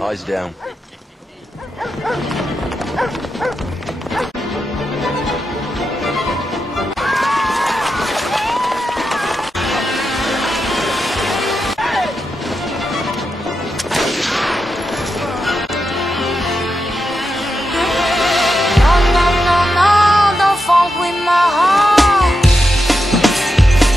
Eyes down.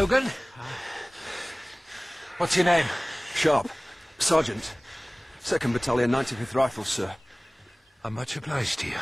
Hogan. What's your name? Sharpe. Sergeant. 2nd Battalion, 95th Rifles, sir. I'm much obliged to you.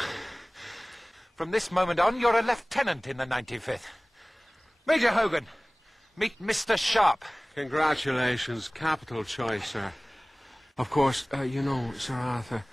From this moment on, you're a lieutenant in the 95th. Major Hogan, meet Mr. Sharpe. Congratulations. Capital choice, sir. Of course, uh, you know, Sir Arthur,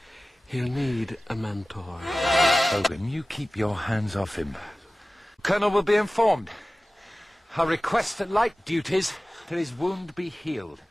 he'll need a mentor. Hogan, you keep your hands off him. Colonel will be informed. I'll request that light duties till his wound be healed.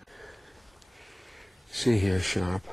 See here, Sharpe.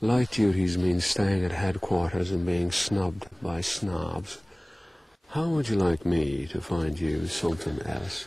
Light duties mean staying at headquarters and being snubbed by snobs. How would you like me to find you something else?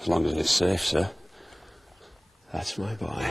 As long as it's safe, sir. That's my boy.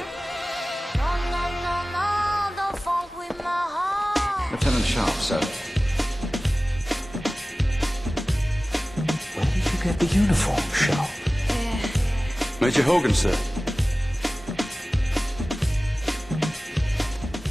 Lieutenant Sharpe, sir. Where did you get the uniform, Sharpe? Major Hogan, sir.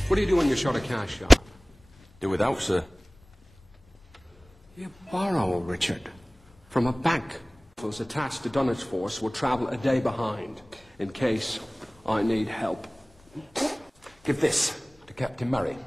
What do you do when you're short of cash, Sharpe? Do without, sir. You borrow, Richard, from a bank. Those attached to Dunwich Force will travel a day behind in case I need help. Give this to Captain Murray.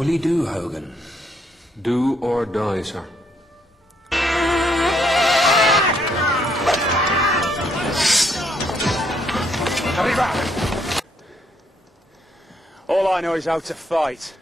Will he do, Hogan? Do or die, sir. Hurry round. All I know is how to fight.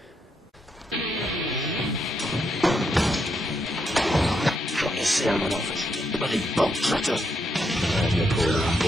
From the Salmon office. Bloody bog trotters. And you're calling a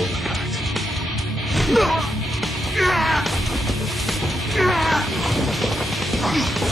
bullcart.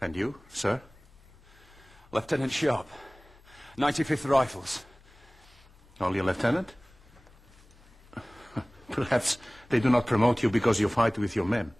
And you, sir? Lieutenant Sharpe. 95th Rifles. Only a lieutenant? Perhaps they do not promote you because you fight with your men.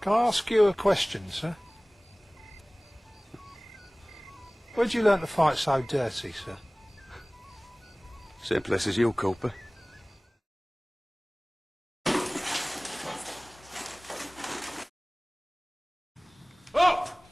Can I ask you a question, sir? Where'd you learn to fight so dirty, sir? Same place as you, Cooper. Up!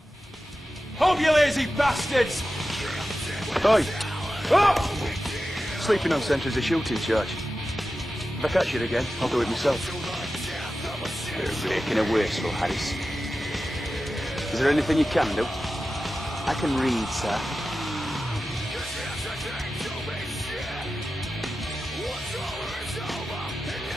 Hold you lazy bastards! Oi! Up! Sleeping on centre's a shooting charge. If I catch you again, I'll do it myself. You're making a wasteful, Harris. Is there anything you can do? I can read, sir.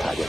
Caddy.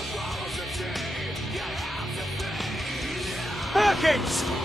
Perkins!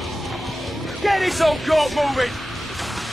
Get this old court moving!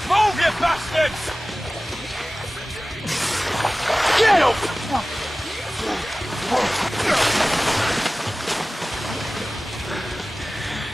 Move, you bastards! Get up!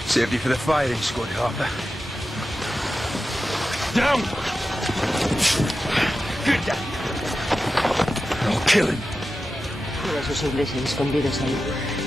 Saved you for the firing squad, Harper. Down! Good down! I'll kill him. Mira esos ingleses escondidos ahí.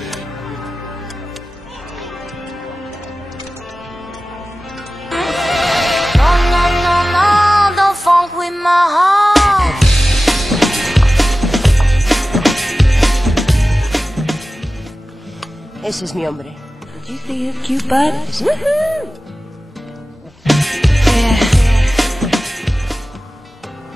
Ese es mi hombre.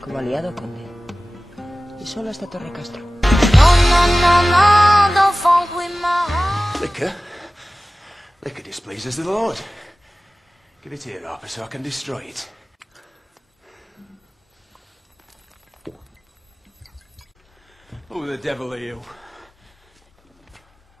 Como aliado, conde. Y solo hasta Torre Castro. Liquor? Liquor displeases the Lord. Give it here, Harper, so I can destroy it. Who the devil are you?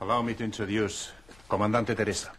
Allow me to introduce Comandante Teresa.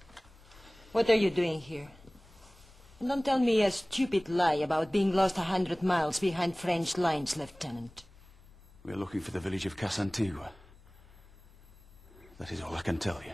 What are you doing here? And don't tell me a stupid lie about being lost a hundred miles behind French lines, Lieutenant. We're looking for the village of Casantigua. That is all I can tell you.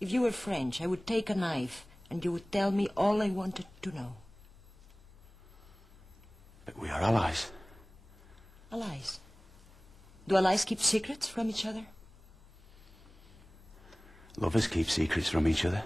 If you were French, I would take a knife and you would tell me all I wanted to know. But we are allies. Allies. Do allies keep secrets from each other? Lovers keep secrets from each other.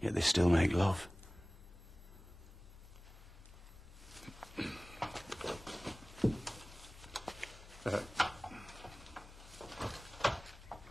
Yet they still make love.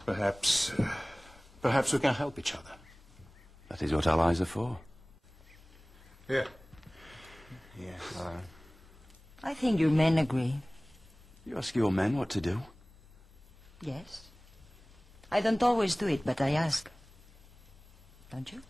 Perhaps. Uh, perhaps we can help each other. That is what allies are for. Here. Yes. Uh, I think your men agree. you ask your men what to do. Yes. I don't always do it, but I ask. Don't you?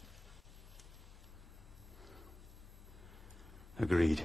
Agreed.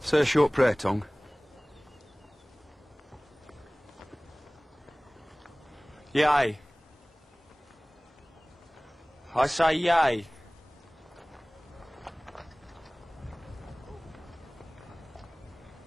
Say a short prayer, Tongue. Yay. I say yay.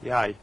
Yay.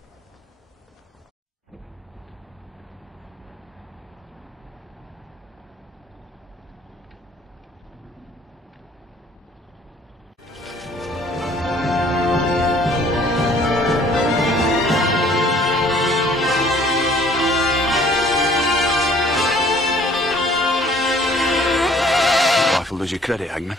Credit, Hagman.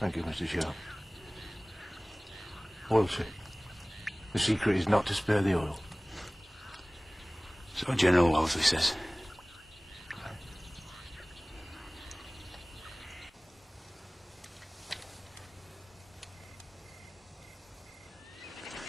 Thank you, Mr. Sharpe. Wolsey, the secret is not to spare the oil. So General Wellesley says.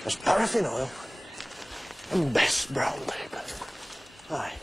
There's paraffin oil and best brown paper. Aye.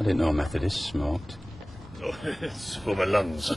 I didn't know Methodists smoked. Oh, it's for my lungs.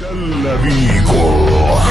Tällä viikolla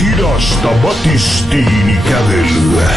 hidasta batistiinikävelyä.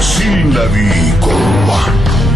Sillä viikolla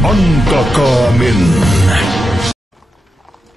antakaa mennä.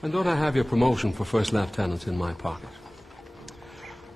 And don't I have your promotion for first lieutenant in my pocket?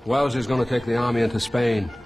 Wells is going to take the army into Spain.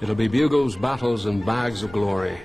It'll be bugles, battles, and bags of glory.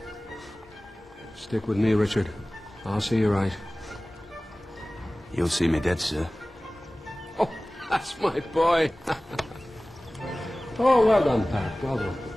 Stick with me, Richard. I'll see you right. You'll see me dead, sir. Oh, that's my boy. oh, well done, Pat. Well done.